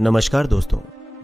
नमस्कार दोस्तों।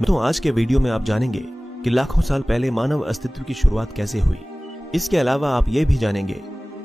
तो आज के वीडियो में आप जानेंगे कि लाखों साल पहले मानव अस्तित्व की शुरुआत कैसे हुई। इसके अलावा आप ये भी जानेंगे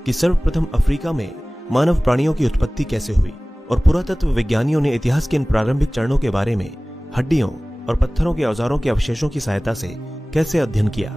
कि सर्वप्रथम अफ्रीका में मानव प्राणियों की उत्पत्ति कैसे हुई और पुरातत्व विज्ञानियों ने इतिहास के इन प्रारंभिक चरणों के बारे में हड्डियों और पत्थरों के औजारों के अवशेषों की सहायता से कैसे अध्ययन किया।